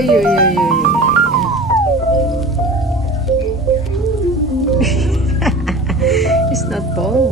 ஐயோ ஐயோ ஐயோ It's not bold.